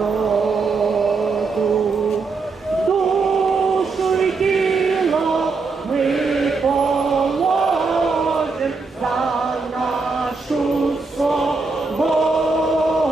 роду. Душу й тіло ми положим за нашу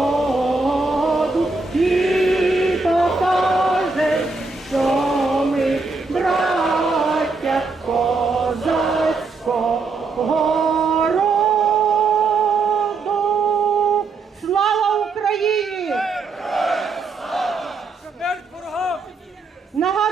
свободу і покажем, що ми браття козацького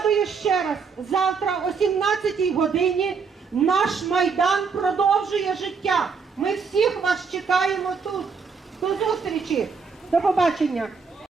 Нагадую ще раз, завтра о 17 годині наш майдан продовжує життя. Ми всіх вас чекаємо тут. До зустрічі. До побачення.